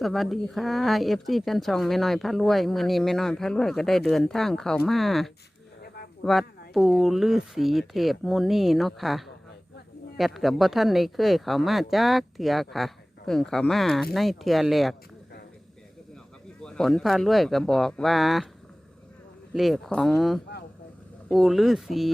สวัสดีค่ะเอฟซีแฟนช่องแม่น้อยพระรวยเมื่อนี้แม่น้อยพระรวยก็ได้เดินทางเข้ามาวัดปูลือสีเทพมุนีเนาะค่ะแอดกับบ่ท่านในเคยเข้ามาจากเถือค่ะ เพิ่งเข้ามาในเถือแหลก ผลพระรวยก็บอกว่าเลขของปูลือสี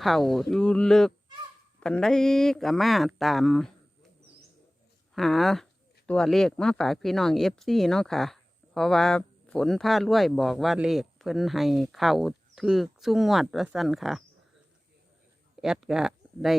เข่าอยู่ลึกปันได้ก็มาตาม หา ตัวเลขมาฝากพี่น้องเอฟซีเนาะค่ะ เพราะว่าฝนผ้ารวยบอกว่าเลขเพิ่นให้เข่าถือสุงวดว่าสั่นค่ะ แอดก็ได้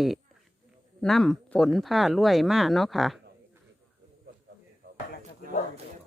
นำฝนผ้ารวยมาเนาะค่ะ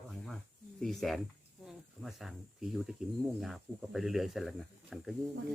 เอามาสี่แสนเขามาสั่งที่อยู่ตะกี้มันม่วงงาคู่ก็ไปเรื่อยๆเสร็จแล้วนะฉันก็อยู่อยู่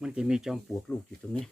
มันจะมีจอมปลวกลูกอยู่ตรงนี้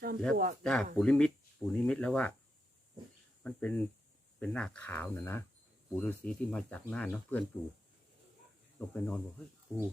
จอมแล้วปลวกจ้าปู่นิมิต ปู่นิมิตแล้วว่า มันเป็นเป็นหน้าขาวน่ะนะปู่ฤาษีที่มาจากน่านเนาะเพื่อนปู่ลงไปนอนบอกเฮ้ยปู่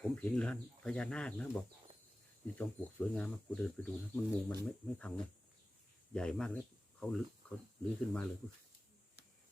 ผมเห็นแล้วพญานาคนะ บอกมีจอมปลวกสวยงามมากกูเดินไปดูนะมันมุงมันไม่ไม่พังเลยใหญ่มากเลยเขาลึกเขาลื้อขึ้นมาเลย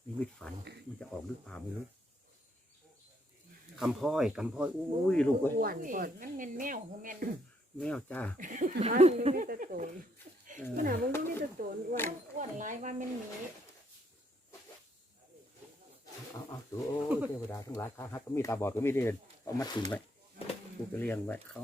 นิมิตฝันมันจะออกหรือเปล่าไม่รู้คำพ้อยคำพ้อยอุ้ยลูกเอ้ย อ้วนก่อน มันเป็นแมวคือแม่น แมวจ้ามันไม่ได้โตนเออขนาดมันไม่ได้โตนอ้วนอ้วนหลายว่าแม่นหมีเอาเอาดูโอ้ยเทวดาทั้งหลายข้าฮักก็มีตาบอดก็มีเด่นเอามาติ่งไว้กูจะเลี้ยงไว้เขา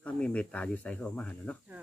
เขามีเมตตาอยู่ใส่เขาเอามาหันเนาะค่ะ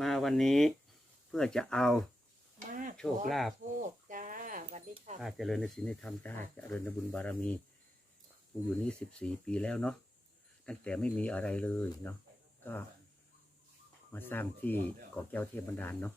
มาวันนี้เพื่อจะเอา มากโชคลาภ โชคจ้าสวัสดีค่ะ ข้าเจริญในศีลในธรรมจ้าเจริญในบุญบารมีกูอยู่นี่สิบสี่ปีแล้วเนาะ ตั้งแต่ไม่มีอะไรเลยเนาะก็มาสร้างที่เกาะแก้วเทพบันดาลเนาะ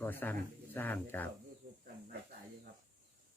ก็สร้างสร้างจาก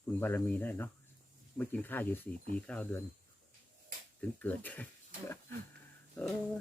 บุญบารมีได้เนาะไม่กินข้าวอยู่สี่ปีเก้าเดือน ถึงเกิดเออ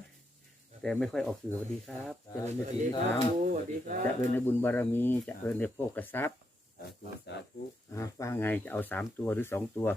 แต่ไม่ค่อยออกสื่อสวัสดีครับเจริญในศีลในธรรมเจะเริญในบุญบารมีเจะเริญในโภกทรัพย์สาธุสาธุอ่าว่าไงจะเอาสามตัวหรือสองตัว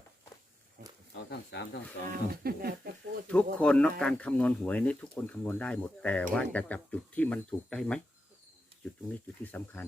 เอาทั้งสามทั้งสองเนาะแล้วแต่ปู่สิทุกคนเนาะบอกการคำนวณหวยนี่ทุกคนคำนวณได้หมดแต่ว่าจะจับจุดที่มันถูกได้ไหม จุดตรงนี้จุดที่สำคัญ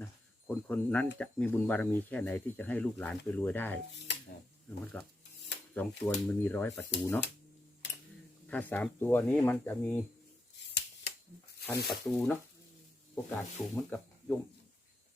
นะคนคนนั้นจะมีบุญบารมีแค่ไหนที่จะให้ลูกหลานไปรวยได้มันก็สองตัวมันมีร้อยประตูเนาะถ้าสามตัวนี้มันจะมีพันประตูเนาะโอกาสถูกเหมันกับยม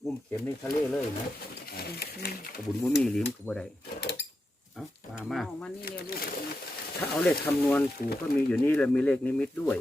งุ่มเข็มในทะเลเลยนะกระบุญบุญมีหลิมกับบ่ได้ เอามามาวันนี้เรียลูกถ้าเอาเลขคำนวณปู่ก็มีอยู่นี่แล้วมีเลขนิมิตด้วย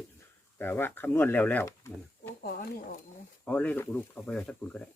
แต่ว่าคำนวณแล้วแล้วมันโอ้ขออันนี้ออกเลยเอาเลขลูกเอาไปไว้สักปุ่นก็ได้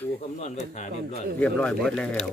ปูคำนวณไว้ขาเรียบร้อยเรียบร้อยหมดแล้ว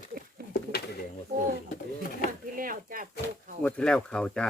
แสดงว่าปู่ซื้องวดที่แล้วจ้าปู่เขางวดที่แล้วเขาจ้า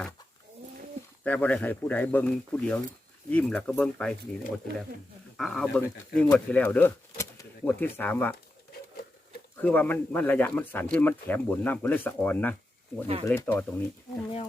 แต่บ่ได้ให้ผู้ใดเบิ่งผู้เดียว ยิ้มแล้วก็เบิ่งไปนี่งวดที่แล้วเอาเอาเบิ่งนี่งวดที่แล้วเด้องวดที่สามว่า คือว่ามันมันระยะมันสั่นที่มันแถมบนน้ำก็เลยสะอ่อนนะงวดนี้ก็เลยต่อตรงนี้แมว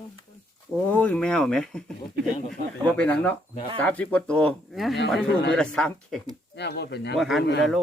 โอ้ยแมวแหมบ่เป็นหยังหรอกครับว่าเป็นหนังเนาะสามสิบกว่าตัววันทูมือละสามเข่งเนี่ยบ่เป็นหยังว่าหันมือละโล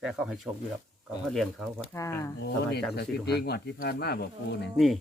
แต่เขาให้โชคอยู่แล้วเขาเขาเลี้ยงเขาครับค่ะ โอ้นี่สถิติงวดที่ผ่านมาบอกปูเนี่ยนี่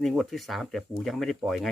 นี่งวดที่สามแต่ปู่ยังไม่ได้ปล่อยไง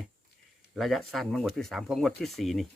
ระยะสั้นมันงวดที่สามเพราะงวดที่สี่นี่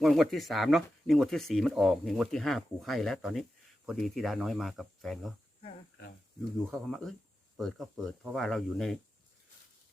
งวดงวดที่สามเนาะนี่งวดที่สี่มันออกนี่งวดที่ห้าปู่ให้แล้ว ตอนนี้ พอดีที่ดาน้อยมากับแฟนเขา ครับ อยู่ๆเขาเข้ามาเอ้ยเปิดก็เปิด เพราะว่าเราอยู่ใน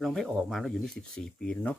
เราไม่ออกมาเราอยู่นี่สิบสี่ปีแล้วเนาะ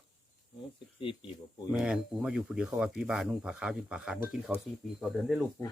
โอ้สิบสี่ปีบอกปูแมนปู่มาอยู่ผู้เดียวเขาว่าพี่บ้านนุ่งผ้าขาวจนผ้าขาดบ่กินเขาวสี่ปีเขาเดินได้ลูกปู่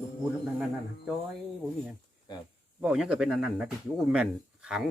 ลูกปู่นั่นนั่นนั่นจ้อยบ่มีหยังครับบอกหยังก็เป็นอันนั้นนะที่โอ้แม่นขัง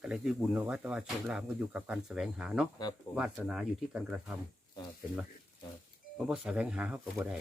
ก็เลยที่บุญว่าแต่ว่าโชคลาภก็อยู่กับการแสวงหาเนาะครับผม วาสนาอยู่ที่การกระทำครับเห็นไหมครับ เพราะว่าแสวงหาเขาก็บ่ได้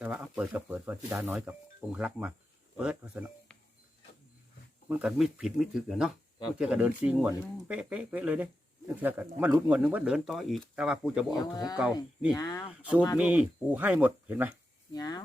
แต่ว่าเอาเปิดก็เปิดวันที่ดาน้อยกับองค์ลักษณ์มา เปิดเพราะฉะนั้นมันก็มิดผิดมิดถึกอะเนาะครับบางเทีก็เดินซีงวดนี่เป๊ะเป๊ะเป๊ะเลยเด้บางเทีก็มันหลุดงวดหนึงว่าเดินต่ออีก แต่ว่าปูจะบอกเอาของเก่านี่ สูตรมีปูให้หมดเห็นไหมยาว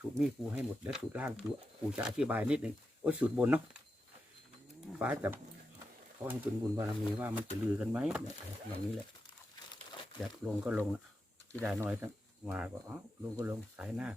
สูตรมีปูให้หมดแล้วสูตรล่างปูปูจะอธิบายนิดหนึ่งโอ้ยสูตรบนเนาะฟ้าแต่เขาให้เป็นบุญบารมีว่ามันจะลือกันไหมเนี่ยอย่างนี้แหละอยากลงก็ลงนะที่ได้น้อยทั้ง มาก็อ๋อลงก็ลงสายหน้า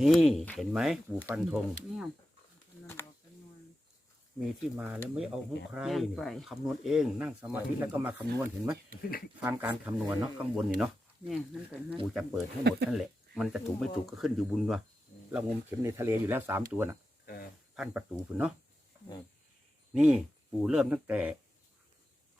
นี่เห็นไหมปูฟันธงเนี่ยมีที่มาแล้วไม่เอาของใครย่างนี่ไป คำนวณเองนั่งสมาธิแล้วก็มาคำนวณเห็นไหมฟังการคำนวณเนาะข้างบนนี่เนาะเนี่ยมันเป็นมันกูจะเปิดให้หมดนั่นแหละ มันจะถูกไม่ถูกก็ขึ้นอยู่บุญว่ะเรางมเข็มในทะเลอยู่แล้วสามตัวน่ะ ครับ พันประตูพุ่นเนาะอืมนี่ปูเริ่มตั้งแต่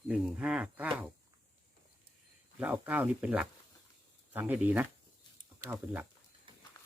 หนึ่งห้าเก้าแล้วเอาเก้านี่เป็นหลัก ฟังให้ดีนะเอาเก้าเป็นหลัก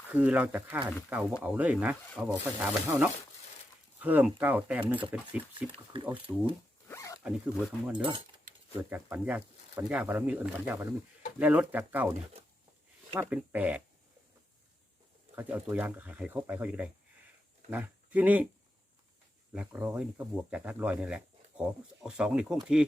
คือเราจะฆ่าเก้าบ่เอาเลยนะเอาบอกภาษาบรรเทาเนาะเพิ่มเก้าแต้มนึงก็เป็นสิบสิบก็คือเอาศูนย์อันนี้คือหวยคำนวณเนอะเกิดจากปัญญาปัญญาบารมีเอินปัญญาบารมี และลดจากเก้าเนี่ยว่าเป็นแปดเขาจะเอาตัวย่างกับใครเข้าไปเขาจะได้นะที่นี่หลักร้อยนี่ก็บวกจากหลักร้อยนี่แหละขอเอาสองนี่คงที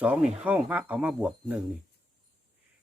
สองนี่เข้ามาเอามาบวกหนึ่งนี่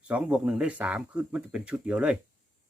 สองบวกหนึ่งได้สามคือมันจะเป็นชุดเดียวเลย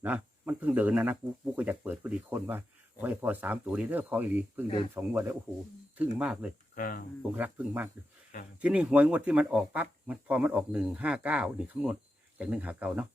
นะมันเพิ่งเดินนะนะกูกูก็อยากเปิดพอดีคนว่าขอให้พอสามตัวนี้เด้อพออีหลีเพิ่งเดินสองวันแล้วโอ้โหทึ่งมากเลยครับผมรักพึ่งมากเลยครับที่นี่หวยงวดที่มันออกปั๊บมันพอมันออกหนึ่งห้าเก้านี่คำนวณจากหนึ่งหาเก้าเนาะ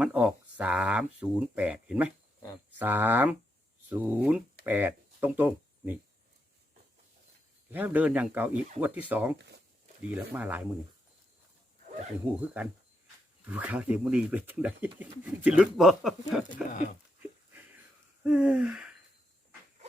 มันออกสามศูนย์แปดเห็นไหมครับ สามศูนย์แปดตรงตรงๆนี่ แล้วเดินอย่างเก่าอีกงวดที่สองดีแล้วมาหลายมือแต่เป็นหูคือกัน ดูข้าวเสียงมันดีเป็นจังไดจิลุดบ่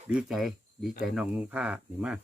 ดีใจ ดีใจน้องนุ่งผ้านี่มาก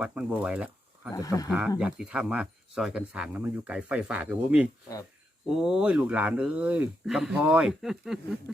วัดมันบ่ไหวแล้วเขาจะต้องหา อยากสิถ้ำมาซอยกันสั่งนะมันอยู่ไกลไฟฝากกับบ่มีครับโอ้ย ลูกหลานเอ้ยกำพร้อย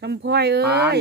คำพลอยเอ้ปาน ย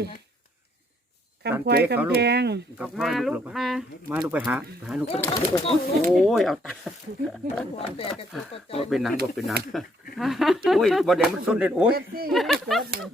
คำพลอยตามเจ๊เขากำแพงกำพร้อยมาลูลูกกมามา มาลูกไปหาไปหาลูกไปโอ้ยเอาตาหัวแตกกระตุกกระจาบ่ยเป็นหนังบ่เป็นหนังโอ้ยบ่แดงมันส้นเด่นโอ้ยเอฟซียังไม่จบเลย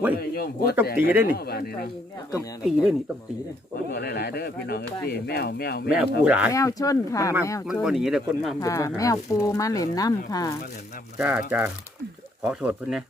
โอ้ยโยมโอ้ยต้องตีได้นี่บาดนี้ไปเนาะอีกแล้วต้องตีได้นี่ต้องตีได้นี่โอ้ยบ่หลายๆเด้อพี่น้องเอฟซีแมวแมวแมวปูหลายแมวชนมัค่ะนมาแมวมันชบ่นหนีเลยคนมามันจะค่ะมาหาแมวปูมาเล่นน้ำค่ะจ้าจ้าขอโทษเพิ่นนะ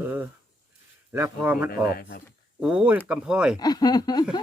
เออ แล้วพอมันออกหลายๆครับ โอ้ยกำพร้อย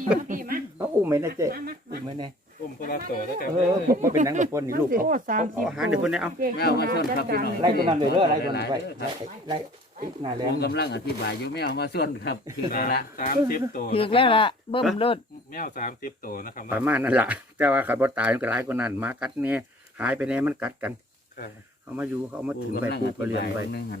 พี่มาพี่มาเอาอุ้มไหมนะเจ๊มามาอุ้มไหมแน่อุ้มพระตัวแล้วกันเออบ่บ่เป็นหนังกับคนนี่ลูกเอาโอ้สามเอาสิบอาหารเดี๋ยวคนนี้เอาแมวมาชนครับพี่น้องไล่ตัวนั้นเลยเด้อไล่ตัวนั้นไปไล่ไล่ไอ้หนาแรผงมกำลังอธิบายอยู่แมวมาส่วนครับคือแล้วละสามสิบตัวถือแล้วล่ะเบิ่มรถแมวสามสิบตัวนะครับประมาณนั่นล่ะแต่ว่าขับรถตายมันก็หลายกว่านั้นหมากัดแน่หายไปแน่มันกัดกันครับเขามาอยู่เขาเอามาปูถึงไปกำลังปูอก็ธิเลี้ยบางยไปนึงหัน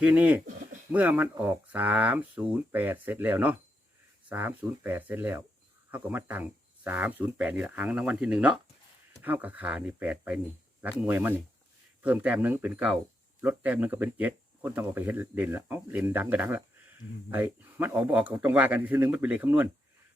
ที่นี่เมื่อมันออกสามศูนย์แปดเสร็จแล้วเนาะ สามศูนย์แปดเสร็จแล้วเขาก็มาตั้งสามศูนย์แปดนี่แหละหางรางวัลที่หนึ่งเนาะเข้ากับขานี่แปดไปนี่รักมวยมันนี่ เพิ่มแต้มหนึงเป็นเก้าลดแต้มหนึงก็เป็นเจ็ดคนต้องเอาไปเห็นเด่นละเอ้าเด่นดังก็ดังละไอ้มันออกบ่ออกก็ต้องว่ากันอีกทีหนึงมันเป็นเลขคำนวณ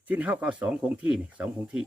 ชิ้นเท่ากับเอาสองคงที่นี่สองคงที่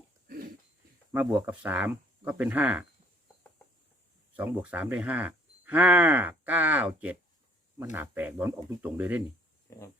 มาบวกกับสามก็เป็นห้าสองบวกสามได้ห้าห้าเก้าเจ็ดมันหนาแปลกบอลออกตรงๆเลยได้นี่ครับ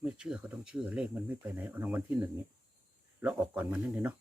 ไม่เชื่อก็ต้องเชื่อเลขมันไม่ไปไหนเอารางวัลที่หนึ่งเนี่ยแล้วออกก่อนมันนั่นเลยเนาะ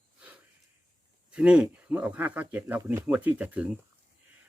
ที่นี่เมื่อออกห้าเก้าเจ็ดเราคนนี้งวดที่จะถึง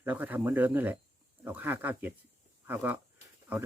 เราก็ทำเหมือนเดิมนั่นแหละ ออกห้าเก้าเจ็ดเขาก็เอา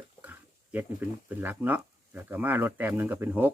เจ็ดนี่เป็นเป็นหลักเนาะแล้วก็มาลดแต้มหนึ่งก็เป็นหก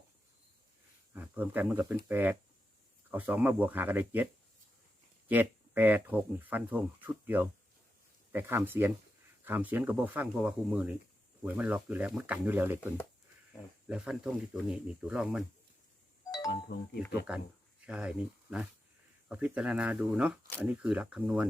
เพิ่มแต้มหนึ่งก็เป็นแปดเอาสองมาบวกหาก็ได้เจ็ดเจ็ดแปดหกนี่ฟันธงชุดเดียว แต่ข้ามเสียนข้ามเสียนก็บ่ฟังเพราะว่าคู่มือนี่หวยมันล็อกอยู่แล้ว มันกันอยู่แล้วเหล็กตัวนี้ แล้วฟันธงที่ตัวนี้นี่ตัวร่องมันวันทงที่ที่ตัวกัน ใช่นี่นะเอาพิจารณาดูเนาะอันนี้คือหลักคำนวณ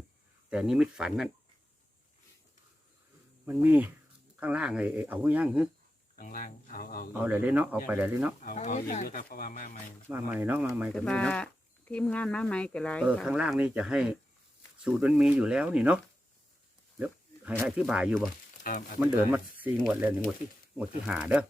แต่นิมิตฝันนั่นมันมีข้างล่างไอ้ไอ้เอาไว้ย่างฮึข้างล่างเอาเอาเอาเลยเลยเนาะเอาไปเลยเลยเนาะเอาเอาอีกด้วยครับเพราะว่ามาใหม่มาใหม่เนาะมาใหม่แต่กันนี้ว่าเนาะทีมงานมาใหม่ก็หลายเออค่ะข้างล่างนี่จะให้สูตรมันมีอยู่แล้วนี่เนาะแล้วให้ให้อธิบายอยู่บ่ครับมันเดินมาสี่งวดแล้วนี่งวดที่งวดที่หาเด้อ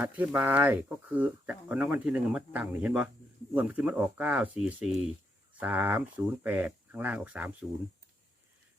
อธิบายก็คือจะเอาน้ำวันที่หนึ่งมาตั้งนี่เห็นบ่งวดที่มันออกเก้าสี่สี่สามศูนย์แปดข้างล่างออกสามศูนย์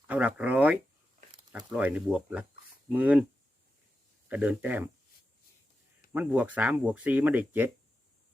เอาหลักร้อยหลักร้อยในบวกหลักหมื่นก็เดินแต้ม มันบวกสามบวกสี่มันได้เจ็ด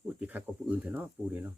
พูดติดคักกับผู้อื่นเถอะเนาะปูนี่เนาะ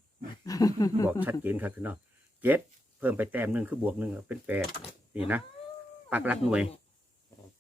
บอกชัดเจนครับคือเนาะเจ็ดเพิ่มไปแต้มหนึ่งคือบวกหนึ่งเป็นแปดนี่นะปักหลักหน่วย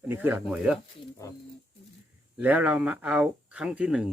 อันนี้คือหลักหน่วยเด้อ แล้วเรามาเอาครั้งที่หนึ่ง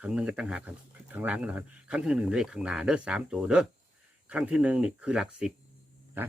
ครั้งหนึ่งก็ตั้งหาครั้งครั้งล่างกันนครั้งที่หนึ่งเลขข้างหน้าเด้อสามตัวเด้อครั้งที่หนึ่งนี่คือหลักสิบนะ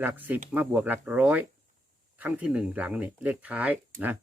หลักสิบมาบวกหลักร้อยครั้งที่หนึ่งหลังเนี่ยเลขท้ายนะ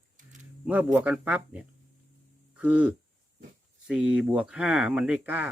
เมื่อบวกกันปั๊บเนี่ย คือสี่บวกห้ามันได้เก้า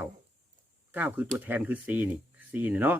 เก้าคือตัวแทนคือ c นี่ c เนี่ยเนาะ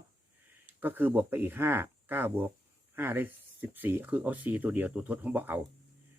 ก็คือบวกไปอีกห้าเก้าบวกห้าได้สิบสี่คือเอาสี่ตัวเดียวตัวทดเขาบอกเอา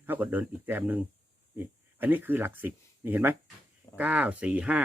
เท่ากับเดินอีกแต้มหนึ่ง อันนี้คือหลักสิบนี่เห็นไหมเก้าสี่ห้า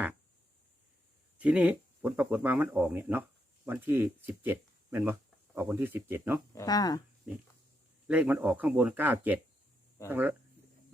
ทีนี้ผลปรากฏมามันออกเนี่ยเนาะวันที่สิบเจ็ดเป็นบ่ออกวันที่สิบเจ็ดเนาะค่ะ เลขมันออกข้างบนเก้าเจ็ดข้างละ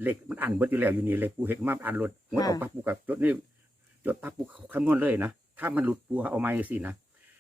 เลขมันอ่านเบิดอยู่แล้วอยู่นี่เลขปูเห็นมาอ่านรถหวยออกปั๊บปูกับจดนี่จดปั๊บปูคำนวณเลยนะถ้ามันหลุดปูเอาไม้สินะ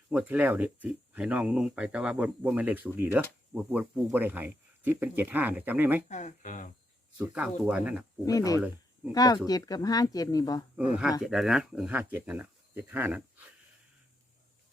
งวดที่แล้วเนี่ยสิให้น้องนุ่งไปแต่ว่าบนบนเป็นเลขสูตรดีเด้อปูปูปูบ่ได้ให้ที่เป็นเจ็ดห้าเนี่ยจำได้ไหมค่ะครับ สูตรเก้าตัวนั่นน่ะปูไม่เอาเลยเก้าแต่สูตรเจ็ดกับห้าเจ็ดนี่บ่เออห้าเจ็ดอะไรนะเออห้าเจ็ดนั่นนะเจ็ดห้านั้น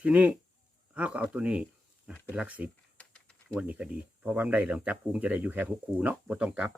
ทีนี้เขาก็เอาตัวนี้นะเป็นหลักสิบงวดนี้ก็ดี เพราะว่ามันได้เรื่องจับภูมิจะได้อยู่แค่หกคูเนาะบ่ต้องกลับ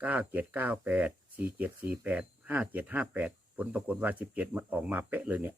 เก้าเจ็ดเก้าแปดสี่เจ็ดสี่แปดห้าเจ็ดห้าแปดผลปรากฏว่าสิบเจ็ดมันออกมาเป๊ะเลยเนี่ย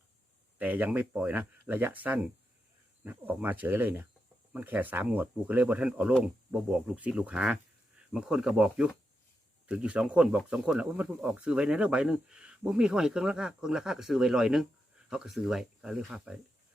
แต่ยังไม่ปล่อยนะ ระยะสั้นนะออกมาเฉยเลยเนี่ย มันแค่สามหมวดปูก็เลยบ่ท่านเอาลงบ่บอกลูกศิษย์ลูกหา บางคนก็บอกอยู่ถึงอยู่สองคนบอกสองคนแล้วมันเพิ่งออกซื้อไว้ในเรื่องใบหนึ่งบ่มีเขาให้เครื่องราคาเครื่องราคาก็ซื้อไว้ลอยหนึงเขาก็ซื้อไว้ก็เลยพาไป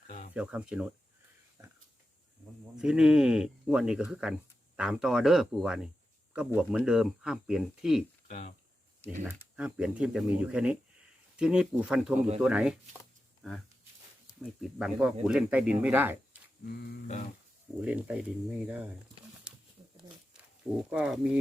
ครับเที่ยวคำชะโนดที่นี่งวดนี้ก็คือกัน ตามต่อเด้อปู่วานี่ก็บวกเหมือนเดิม ห้ามเปลี่ยนที่ครับนี่นะห้ามเปลี่ยนที่จะมีอยู่แค่นี้ ที่นี่ปู่ฟันธงอยู่ตัวไหนอะไม่ปิดบังเพราะปู่เล่นใต้ดินไม่ได้อืมครับปู่เล่นใต้ดินไม่ได้ ปู่ก็มี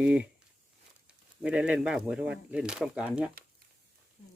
ไม่ได้เล่นบ้าหวยทวัดเล่นต้องการเนี้ย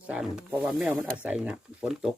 สั้นเพราะว่าแมวมันอาศัยนะฝนตก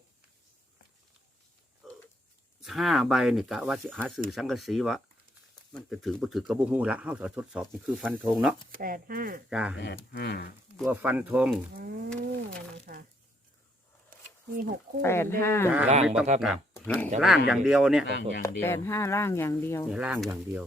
ห้าใบนี่กะว่าสิหาสื่อสังกะสีวะมันจะถือบ่ถือกระบุหูละเฮาสอทดสอบนี่คือฟันธงเนาะแปดห้าจ้าแปดห้าตัวฟันธงอืมนะคะมีหกคู่แปดห้า จ้าล่างไม่บ่ต้องครับกลับฮะล่างอย่างเดียวเนี่ยล่างอย่างเดียแปวดห้าล่างอย่างเดียว เนี่ยล่างอย่างเดียว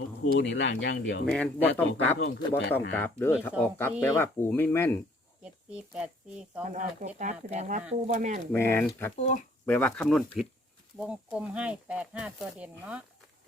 หกคู่นี่ล่างอย่างเดียวแมนบ่ต้องกลับแตัวฟันธคือบ่ต้องกลับเด้อถ้าออกกลับแปลว่าปู่ไม่แม่นเจ็ดสี่แปดสี่สองมันห้าเอาตัวเจ็ดกราห้าฟแสแปดดงว่าห้าปูบ่แม่นแมนถ้าปูแปลว่าคำนวณผิดวงกลมให้แปดห้าตัวเด่นเนาะ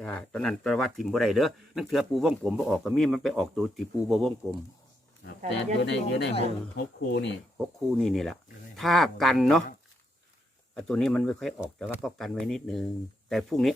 จ้าตอนนั้นแปลว่าทิมบ่ได้เด้อนั่นเถือปูวงกลมบ่ออกก็มีมันไปออกตัวที่ปูบ่วงกลมครับแต่อยู่ในอยู่ในหกหกคู่นี่หกคู่นี่นี่แหละ ถ้ากันเนาะอะตัวนี้มันไม่ค่อยออกแต่ว่าก็กันไว้นิดนึง แต่พวกนี้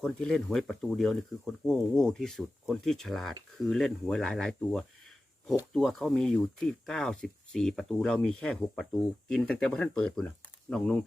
คนที่เล่นหวยประตูเดียวนี่คือคนโง่โง่ที่สุด คนที่ฉลาดคือเล่นหวยหลายหลายๆตัวหกตัวเขามีอยู่ที่เก้าสิบสี่ประตู เรามีแค่หกประตู กินตั้งแต่พอท่านเปิดปุ่นน่ะน้องนุ่ง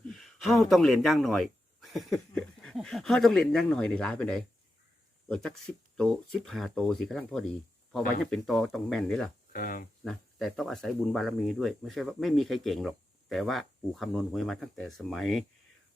เฮาต้องเล่นอย่างหน่อยเฮาต้องเล่นอย่างหน่อยในร้ายไปไหนเออจักสิบโตสิบห้าโตสิกำลังพอดีเพอไว้ยังเป็นตอต้องแม่นนี่ล่ะครับนะแต่ต้องอาศัยบุญบารมีด้วย ไม่ใช่ว่าไม่มีใครเก่งหรอก แต่ว่าปู่คำนวณหวยมาตั้งแต่สมัย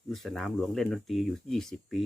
อยู่สนามหลวงเล่นดนตรีอยู่ยี่สิบปี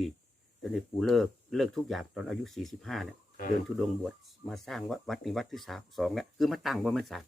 ตอนนี้ปู่เลิกเลิกทุกอย่างตอนอายุสี่สิบห้าเนี่ยครับเดินทุดงค์บวชมาสร้างวัดวัดนี้วัดที่สามสองเนี่ยคือมาตั้งว่ามันสร้าง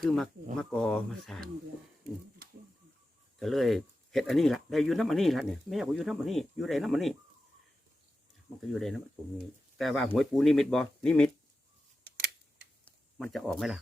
คือมามากอมาสร้างอืมก็เลยเห็ดอันนี้ละได้อยู่น้ำอันนี้ละเนี่ยแม่ก็อยู่น้ำอันนี้อยู่ได้น้ำอันนี้ มันก็อยู่ได้น้ำตรงนี้ แต่ว่าหวยปูนิมิตบอนิมิต มันจะออกไหมล่ะ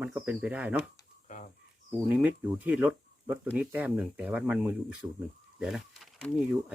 มันก็เป็นไปได้เนาะครับปูนิมิตอยู่ที่รถรถตัวนี้แต้มหนึ่งแต่ว่ามันมืออยู่อีกสูตรหนึ่งเดี๋ยวนะ มันมีอยู่ไอ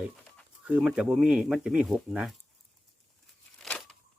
คือมันจะบ่มีมันจะมีหกนะ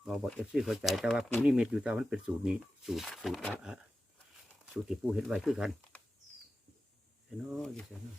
เราบอกเอฟซีเข้าใจแต่ว่าปูนิมิตอยู่แต่ว่ามันเป็นสูตรนี้ สูตรสูตรอะอะสูตรที่ปูเห็นไว้คือกันเห็นเนาะอยู่แสนเนาะ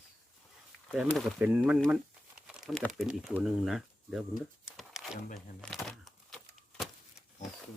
แต่มันก็เป็นมันมัน มันจะเป็นอีกตัวหนึ่งนะเดี๋ยวผมนึกจำไปทันไหมหกคู่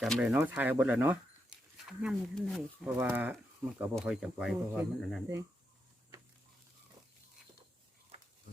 จำเลยเนาะทายเอาบนละเนาะย่ำในท่านใดเพราะว่ามันก็บ่ค่อยจะไปเพราะว่ามันอันนั้น เ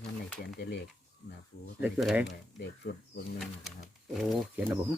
พราะฉะนั้นในเขียนจะเลขนะครูเลขตัวไหนเด็กสุดวงหนึ่งนะครับโอ้เขียนนะผม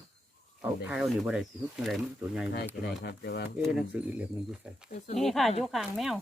เอาทายเอาหนิบ่ได้สิทุกอะไรมันตัวใหญ่ใช่ก็ได้ครับ แต่ว่าเอ๊ะหนังสืออีกเล่มหนึงอยู่ใส่นี่ค่ะยุคางแมว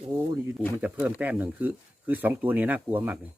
โอ้นี่อยู่ปูมันจะเพิ่มแต้มหนึ่งคือ คือสองตัวนี้น่ากลัวมากเลย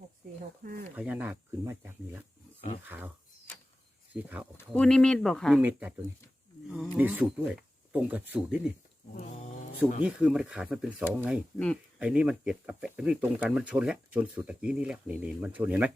หกสี่หกห้าพญานาคขึ้นมาจับนี่ละสีขาว สีขาวออกทองปูนิมิตบอกค่ะนี่เม็ดจัดตัวนี้อ๋อนี่สูตรด้วย ตรงกับสูตรนี่นี่อ๋อ สูตรนี้คือมันขาดมันเป็นสองไงนี่ ไอ้นี่มันเจ็ดกับแปดอันนี้ตรงกันมันชนแล้วชนสูตรตะกี้นี่แล้วนี่นี่มันชนเห็นไหม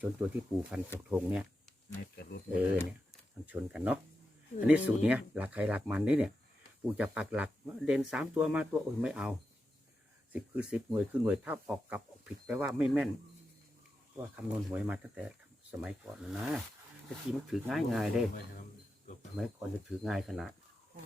ชนตัวที่ปูฟันตกทงเนี่ยเม็ดกระลุดเออเนี่ยมันชนกันเนาะอันนี้สูตรเนี้ยหลักใครหลักมันนี่เนี่ย ปูจะปักหลักเด่นสามตัวมาตัวโอ้ยไม่เอาสิบคือสิบหน่วยคือหน่วยถ้าออกกลับออกผิดแปลว่าไม่แม่นเพราะว่าคำนวณหวยมาตั้งแต่สมัยก่อนนะนะตะกี้มันถือง่ายง่ายๆเด้ไม่ครับสมัยก่อนจะถือง่ายขนาดมี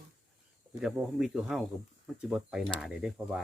แต่บอกเขามีตัวเฮ้ากับมันจะบดไปหนาเด้เด้เพราะว่า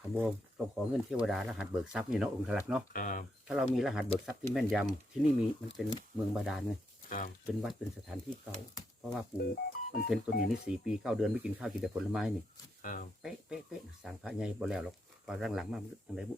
ขโมยต้องขอเงินเทวดารหัสเบิกทรัพย์นี่เนาะองค์ขลักเนาะครับถ้าเรามีรหัสเบิกทรัพย์ที่แม่นยำที่นี่มีมันเป็นเมืองบาดาลไงครับเป็นวัดเป็นสถานที่เก่า เพราะว่าปู่มันเป็นตัวอย่างนี้สี่ปีเก้าเดือนไม่กินข้าวกินแต่ผลไม้นี่ครับเป๊ะเป๊ะเป๊ะสั่งพระใหญ่บ่แล้วหรอกพอร่างหลังมาทางไหนบุ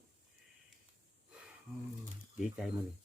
อืมดีใจมันนี่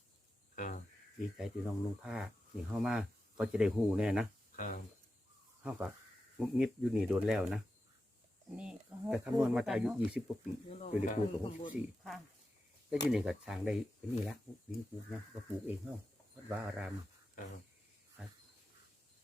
ครับดีใจที่น้องลุงผ้านี่เข้ามาก็จะได้หูแน่นะครับ เข้ากับ งุบงิบอยู่นี่โดนแล้วนะนี่ก็หกแต่คำนวณมาแต่อายุยี่สิบกว่าปีเป็นเด็กปลูกกับหกสิบสี่ค่ะก็อยี่นี่ก็สร้างได้เป็นนี่ละดินปลูกนะก็ปลูกเองเนาะวัดวาอารามครับ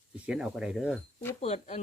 สิเขียนเอาก็ได้เด้อปูเปิดอัน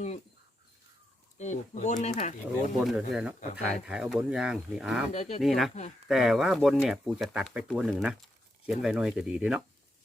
เอ่อบนเลยค่ะเอาบนเลยเท่านั้นเนาะเอาถ่ายถ่ายเอาบนยางนี่อ้าวเดี๋ยวจนี่นะค่แต่ว่าบนเนี่ย ปู่จะตัดไปตัวหนึ่งนะเขียนไว้หน่อยก็ดีเด้อเนาะ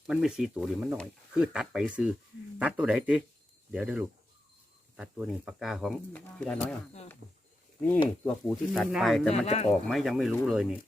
มันไม่สีตัวนี่มันหน่อย คือตัดไปซื้อตัดตัวไหนติเดี๋ยวเด้อลูก ตัดตัวนี้ปากกาของพี่ดาน้อยอะนี่ตัวปู่ที่ตัดไปแต่มันจะออกไหมยังไม่รู้เลยนี่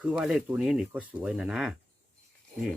คือว่าเลขตัวนี้นี่ก็สวยนะนะนี่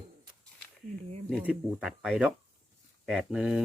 นี่ที่ปู่ตัดไปเนาะแปดหนึ่ง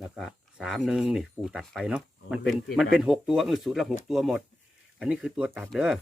แล้วก็สามหนึ่งนี่ปู่ตัดไปเนาะมันเป็นมันเป็นหกตัวเออสูตรละหกตัวหมด อันนี้คือตัวตัดเด้อ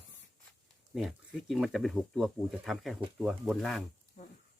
เนี่ยที่จริงมันจะเป็นหกตัวปู่จะทำแค่หกตัวบนล่าง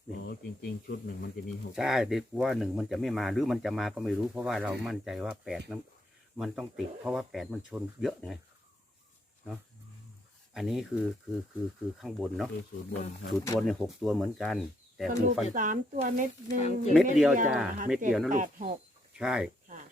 โอ้จริง ๆ ชุดหนึ่งมันจะมีหกใช่เด็กว่าหนึ่งมันจะไม่มาหรือมันจะมาก็ไม่รู้ เพราะว่าเรามั่นใจว่าแปดนั้นมันต้องติด เพราะว่าแปดมันชนเยอะไงเนาะอันนี้คือคือคือคือข้างบนเนาะคือสูตรบนครับสูตรบนเนี่ยหกตัวเหมือนกัน แต่สปู่รุปฟัน สามตัวเม็ดหนึ่งเม็ดเดียวจ้าคเม็ดเดียวนะลูก จ็แปหกใช่ ค่ะ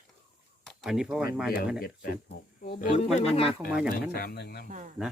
อันนี้เพราะว่ามันมาอย่างนั้นเจ็เนี่ยดแปดหกปูบคือนมันใช่ไหมันมาคะเข้ามาอย่างนั้นสาน่ะมหนึ่งน้ำ ค่ะนะ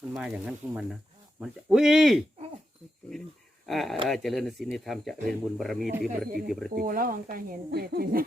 มันมาอย่างนั้นของมันนะมันจะอุ้ย อ่าอ่าเจริญสินธรรมเจริญบุญบารมีติบรติติบรติปูแล้วของการเห็นเสร็จทีนี้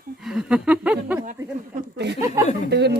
ตื่น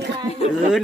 ตื่น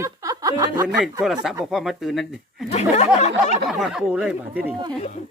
ตื่นในโทรศัพท์บอกพ่อมาตื่นนั่นมาปูเลยมาที่นี่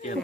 เจ็ด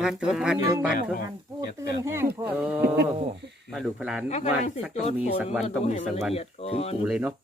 บ้านเถิดบ้านเถิดบ้านเถิดหันปูตื่นแห้งพอเออมาดูพลานว่าสักต้องมีสักวันต้องมีสักวันถึงปู่เลยเนาะ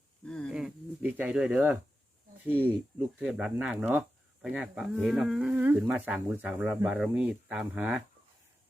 ดีใจด้วยเด้อที่ลูกเทพดันนาคเนาะ พญาปะเพเนาะขึ้นมาสร้างบุญสร้างบารมีตามหา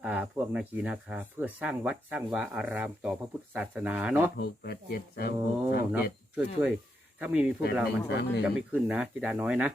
อ่า พวกนาคีนาคา เพื่อสร้างวัดสร้างวาอารามต่อพระพุทธศาสนาเนาะหกแปดเจ็ดสามโอ้หกสามเนาะเจ็ดช่วยช่วยถ้าไม่มีพวกเรา มันแปดหนึ่งจะไม่ขึ้นนะจิดาน้อยนะ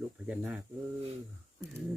ลูกพญานาคเออ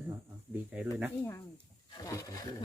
เอาเอาดีใจด้วยนะนี่ยังดีใจด้วย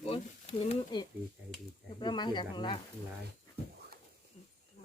โอ้ยถึงเอ๊ะดีใจดีใจเพิ่มมาจากข้างล่างข้างล่าง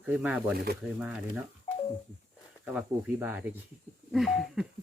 เคยมาบ่อนเนี่ยบ่เคยมาเลยเนาะ ก็ว่าปูพี่บ้าได้กี้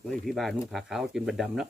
เฮ้ยพี่บ้านุ่งผ้าขาวจนบันดำเนาะ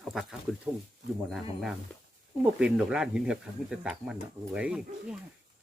เอาผ้าขาวขึ้นทุ่งอยู่หมอนาของน้ำมันบ่เป็นดอกล้านหินเหือกขับมันจะตากมันเนาะโอ้ย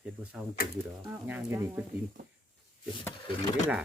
เห็นผู้เศร้ามันเป็นอยู่ดอกย่างอยันนี่เป็นตีนเป็นเป็นอยู่ได้ล่ะ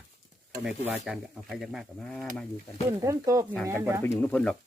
พ่อแม่ครูบาอาจารย์ก็เอาใครอยากมากกับมามาอยู่กันคุณเพิ่มโตบอยู่ต่างแม่กันเดี๋บ่ยวไปอยู่น้ำเพ้นหรอก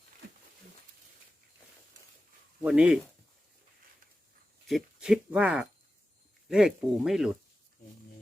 วันนี้คิดคิดว่าเลขปู่ไม่หลุด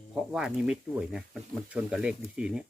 เพราะว่านิมิตด้วยนะ มันมันชนกับเลขดีซีนี้ย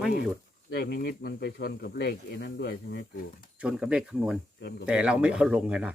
ไม่หลุดเลขนิมิตมันไปชนกับเลขเอนั้นด้วยใช่ไหมปู่ชนกับเลขคำนวณ ชนกับแต่เราไม่เอาลงไงนะ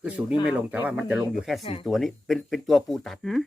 คือสูตรนี้ไม่ลงแต่ว่ามันจะลงอยู่แค่สี่ตัวนี้ เป็นเป็นตัวปูตัดหืม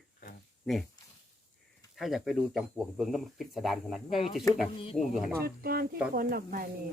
นี่ ถ้าอยากไปดูจอมปลวกเบิ่งแล้วมันพิสดารขนาดใหญ่ที่สุดนะงูอยู่ขนาดชุดก้อนที่คนออกไปนี่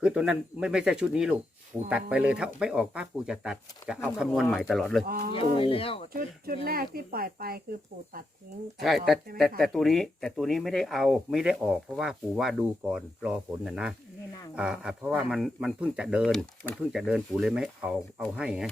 คือตัวนั้นไม่ไม่ใช่ชุดนี้ลูกปูตัดไปเลยถ้าไม่ออกป้าปูจะตัดจะเอาคำนวณใหม่ตลอดเลย อ๋อเดี๋ยวไว้แล้วชุดชุดแรกที่ปล่อยไปคือปูตัดทิ้งใช่แต่ออกไหมแต่คะแต่ตัวนี้แต่ตัวนี้ไม่ได้เอาไม่ได้ออก เพราะว่าปู่ว่าดูก่อนรอผลน่ะนะนี่นางอ่าอ่าเพราะว่ามันมันเพิ่งจะเดิน มันเพิ่งจะเดินปู่เลยไม่เอาเอาให้ไง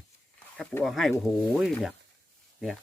ถ้าปู่เอาให้โอ้โหเนี่ย เนี่ย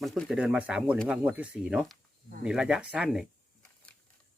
มันเพิ่งจะเดินมาสามงวดถึงว่างวดที่สี่เนาะ นี่ระยะสั้นเนี่ย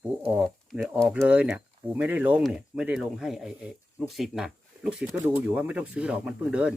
ปู่ออกเนี่ยออกเลยเนี่ย ปู่ไม่ได้ลงเนี่ย ไม่ได้ลงให้ไอ้ไอ้ลูกศิษย์นะลูกศิษย์ก็ดูอยู่ว่าไม่ต้องซื้อหรอกมันเพิ่งเดิน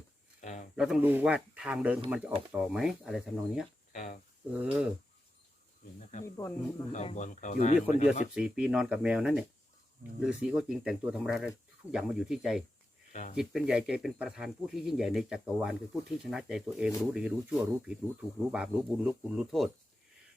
ครับเราต้องดูว่าทางเดินของมันจะออกต่อไหมอะไรทำนองเนี้ย ครับเออ เห็นนะครับมีบนเขาบนเขาอยู่นี่คนเดียวล่างสิบสี่ปีนอนกับแมวนั่นเนี่ยฤาษีก็จริงแต่งตัวธรรมดาทุกอย่างมาอยู่ที่ใจ ครับจิตเป็นใหญ่ใจเป็นประธานผู้ที่ยิ่งใหญ่ในจักรวาลคือผู้ที่ชนะใจตัวเองรู้ดีรู้ชั่วรู้ผิดรู้ถูกรู้บาปรู้บุญรู้คุณรู้โทษ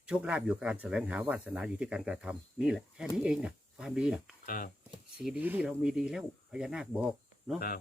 โชคลาภอยู่กับการแสวงหาวาสนาอยู่ที่การกระทำนี่แหละแค่นี้เองน่ะ ความดีน่ะครับสีดีนี่เรามีดีแล้วพญานาคบอกเนาะครับ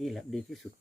นี่แหละดีที่สุด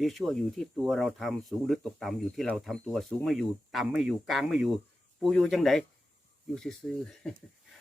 ดีชั่วอยู่ที่ตัวเราทำสูงหรือตกต่ำอยู่ที่เราทำตัวสูงไม่อยู่ ต่ำไม่อยู่กลางไม่อยู่ ปูอยู่จังไดอยู่ซื่อ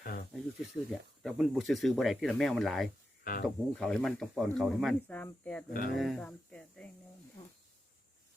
ครับๆอยู่ซื่อๆเนี่ยแต่มันบุซื่อๆบ่ได้ที่ละแมวมันหลายครับต้องหุงเขาวให้มันต้องป้อนเขาวให้มันสามแปดเออสามแปดได้หนึ่ง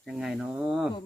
ยังไงเนาะผ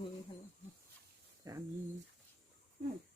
ม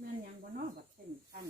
มีขนมสาม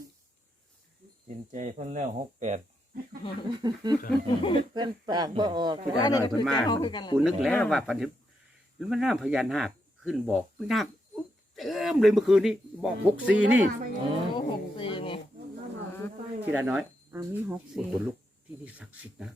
จินใจเพิ่นแล้วหกแปดเพื่อนปากบ่ออกพี่ดาหน่อยเพิ่นมากูนึกแล้วว่าพันธิมันน่าพญานาคขึ้นบอกนาคเต็มเลยเมื่อคืนนี้บอกหกสี่นี่โอ้หกสี่นี่พี่ดาน้อยอ่ามีหกโอ้สี่ยขนลุกที่นี่ศักดิ์สิทธิ์นะ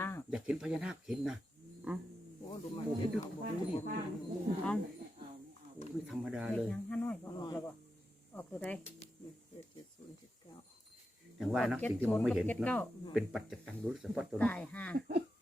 ล่างอยากเห็นพญานาคเห็นนะโอ้ดูมันโอ้เห็นด้วยโอ้นี่เอาไม่ธรรมดาเลย ยังห้าน้อยบ่ออกแล้วบ่ ออกตัวใดเจ็ดศูนย์เจ็ดเก้าอย่างว่านะสิ่งที่มองไม่เห็นเจ็ดเนเก้าอะเป็นปัจจตังรู้สมบัติตัวตานี้ยห้า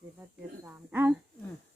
เจ็ดเจ็ดสามเอา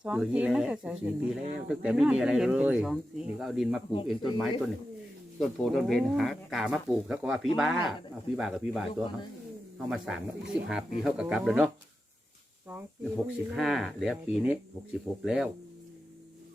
สองเออทีนี่แหมันละก็จะสี่ปีแล้วตั้งแต่ไม่มีอะไรเลยสองสีนี่ก็เอาดินมาปลูกเองต้นไม้ต้นนี้ต้นโพต้นเพนหากามาปลูกแล้วก็ว่าผีบ้าเอาผีบ้ากับผีบ้าตัวเขาเขามาสั่งสิบห้าปีเขากับกลับเลยเนาะสองสี่หกสิบห้าเหลือปีนี้หกสิบหกแล้ว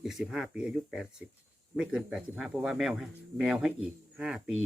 อีกสิบห้าปีอายุแปดสิบไม่เกินแปดสิบห้าเพราะว่าแมวให้ แมวให้อีก ห้าปี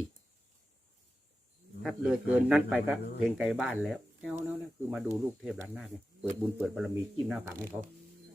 ถ้าเลยเกินนั้นไปก็เพลงไกลบ้านแล้วแนวนั้นนะคือมาดูลูกเทพล้านหน้าเนี่ยเปิดบุญเปิดบารมีจิ้มหน้าผากให้เขา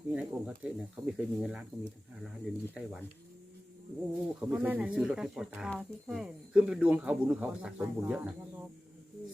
นี่ในองค์พระเทพเนี่ยเขาไม่เคยมีเงินล้านเขามีทั้งห้าล้านเดี๋ยวนี้มีไต้หวันโอ้เขาไม่เคยมีซื้อรถให้พ่อตาที่เคยคือเป็นดวงเขาบุญของเขาสะสมบุญเยอะนะ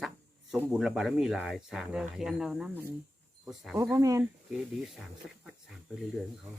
สะสมบุญและบารมีหลายสร้างเดี๋ยวหลายเขียนนะเรานะมันนี่เขาสร้างโอ้พ่อแมนเจดีย์สร้างสักวัดสร้างไปเรื่อยๆของเขา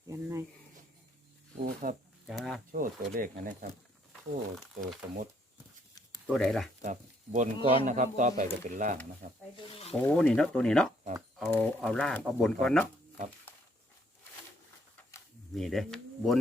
เขียนไหมปูครับ จ้าโชว์ตัวเลขหนอยนะครับโชว์ตัวสมุดตัวไหนล่ะ ครับบนก้อนนะครับ ต่อไปก็เป็นล่างนะครับ โอ้นี่เนาะตัวนี้เนาะครับ เอาเอาล่างเอาบนก่อนเนาะครับนี่เด้บน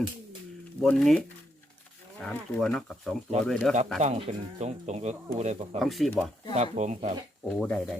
บนนี้สามตัวเนาะกับสองตัวด้วยเด้อจับตัดตั้งเป็นตรงตรงกับคู่ได้ปะครับ ต้องสี่บ่ครับผมครับ โอ้ได้ได้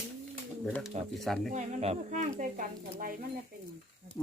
เดี๋ยวนะครับจิสันเนี่ยครับข้างใส่กันแต่ไรมันเนี่ยเป็น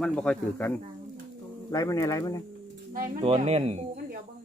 มันบ่ค่อยถือกันไล่มันเนี่ยไล่มันเนี่ย ตัวเน้น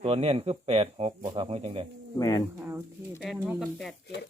ตัวเน้นคือแปดหกบ่ครับเฮ้ยจังไดแมนเอาที่แปดหกกับแปดเจ็ด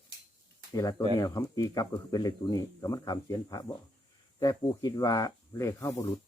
นี่ละตัวเนี้คำตีกลับก็คือเป็นเลขตัวนี้ก็มันขามเสียนพระบ่แต่ปูคิดว่าเลขเข้าบรุษ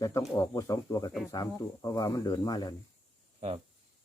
จะต้องออกบ่สองตัวกับต้องสามตัว เพราะว่ามันเดินมาแล้วนี่ครับ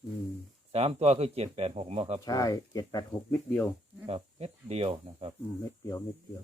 อืมสามตัวคือเจ็ดแปดหกบ่ครับ ใช่เจ็ดแปดหกมิดเดียว ครับเม็ดเดียวนะครับอืมเม็ดเดียวเม็ดเดียว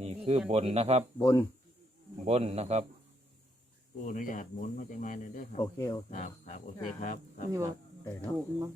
นี่คือบนนะครับ บนบนนะครับ ผู้อนุญาตหมุนมาจากไม้เลยเด้อครัโอเคโอเคครับครับโอเคครับครับนี่คบ่รับได้เนาะถูกเนาะ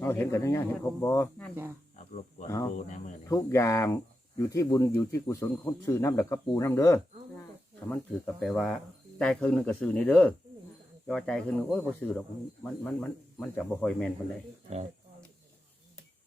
เอาเห็นกันทั้งอย่างเห็นครบบ่นั่นจ้ะครับรบกวนเอาผู้ในมือเลยทุกอย่างอยู่ที่บุญอยู่ที่กุศลคนซื้อน้ำแล้วก็ปูน้ำเด้อถ้ามันถือกับแปลว่าใจายครึ่งหนึงก็ซื้อนี่เด้อแต่ว่าใจายครึ่งหนึงโอ้ยบ่ซื้อดอกมันมันมันมันจะบ่ค่อยแม่นปานใดครับ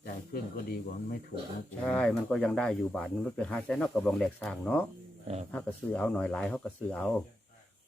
จ่ายเครื่องก็ดีกว่ามันไม่ถูกนะปู่ใช่ มันก็ยังได้อยู่บาทนึงรถไปหาแสนเนอกกับบองแดกสร้างเนาะ ครับถ้าก็ซื้อเอาหน่อยหลายเขาก็ซื้อเอา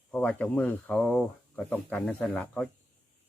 เพราะว่าเจ้ามือเขาก็ต้องกันนั่นสั่นละเขา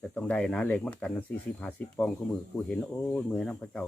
จะต้องได้นะเหล็กมันกันนั่นสี่สิบห้าสิบปองก็มือผู้เห็นโอ้ยมือน้ำพระเจ้า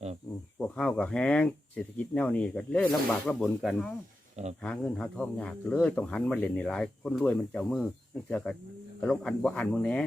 ครับอืมพวกข้าวกับแห้งเศรษฐกิจแนวนี้ก็เล่ลำบากลำบนกันครับหาเงินหาทองยากเลยต้องหันมาเล่นในหลาย คนรวยมันเจ้ามือนั่นเถื่อกับกระลงอันบ่อันมึงแหน่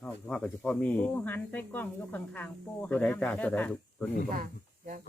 ข้าวข้าวกับเฉพาะมี ปูหันใส่กล้องอยู่ข้างๆปูตัวใดจ้าตัวใดลูกตัวนี้บ่ก็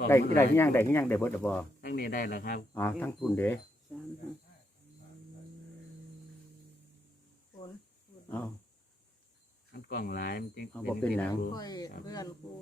ได้ได้ที่ยังได้ที่ยังได้เบิดดอกบ่ทั้งนี้ได้แล้วครับอ่าทั้งทุนเด้สามห้าเอาทั้งกล่องหลายมันจึงเอาบ่เป็นหนังปู่ค่อยเลื่อนครู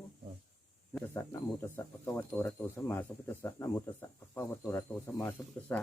นะโมตัสสะนะโมตัสสะภะคะวะโตอะระโตสัมมาสัมพุทธัสสะนะโมตัสสะภะคะวะโตอะระโตสัมมาสัมพุทธัสสะ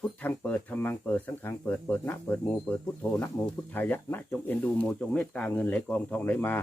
พุทธังเปิดธรรมังเปิดสังขังเปิดเปิดนะเปิดโมเปิดพุทโธนะโมพุทธายะนะจงเอ็นดูโมจงเมตตาเงินไหลกองทองไหลมา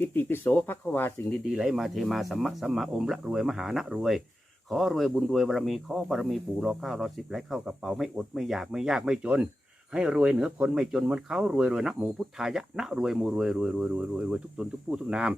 อิติปิโสภะคะวาสิ่งดีๆไหลมาเทมาสัมมะสัมมาอมละรวยมหานะรวย ขอรวยบุญรวยบารมีขอบารมีปู่รอเก้ารอสิบไหลเข้ากระเป๋าไม่อดไม่อยากไม่ยากไม่จน ให้รวยเหนือคนไม่จนเหมือนเขารวยรวยนะหมูพุทธายะนะรวยหมูรวยรวยรวยรวยรวยรวยทุกตนทุกผู้ทุกนาม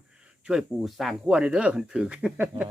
ช่วยปู่สร้างขั้วในเด้อขันถึกอ๋อ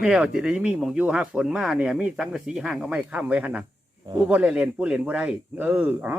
แมวจิได้มีหมองอยู่ฮะฝนมาเนี่ย มีสังกะสีห่างเอาไม้ค้ำไว้หั่นน่ะครับผู้บ่เล่นเล่นผู้เล่นบ่ได้ เออ เอา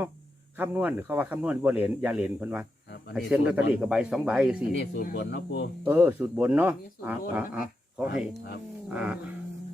คำนวณเขาว่าคำนวณบ่เล่นอย่าเล่นเพิ่นว่า ครับอันให้นี้เสียงลอตเตอรี่กับใบสองใบอัสินนี้สูตรบนเนาะปู่เออสูตรบนเนาะอ่าอ่าอ่าขอให้ครับอ่า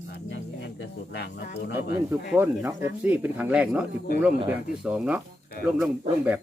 อันยังยังจะสูตรล่างเนาะปู่แอเนาะดมินทุกคนเนาะ FC เป็นครั้งแรกเนาะที่ปูลงเป็นครั้งที่สองเนาะลงลงลงแบบ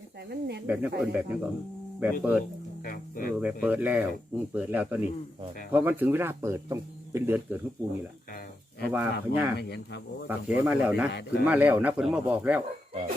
แบบนี้ก็เอิ้นแบบนี้ก่อนแบบเปิดครับเออแบบเปิดแล้วอืมเปิดแล้วตอนนี้ครับพอมันถึงเวลาเปิดต้องเป็นเดือนเกิดของปูนี่แหละครับเพราะว่าพญาไม่เห็นครับโอ้ยปากเขมาแล้วนะขึ้นมาแล้วนะเพิ่นมาบอกแล้วครับ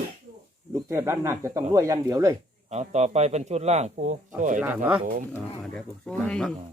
ลูกเทพร้านนาคจะต้องรวยอย่างเดียวเลย เอาต่อไปเป็นชุดล่างปูเอาช่วยชุดนะล่างครับเนาะผม อ่าๆเดี๋ยวผมชุดล่างเนาะอ่า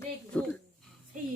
เลขถูกสี่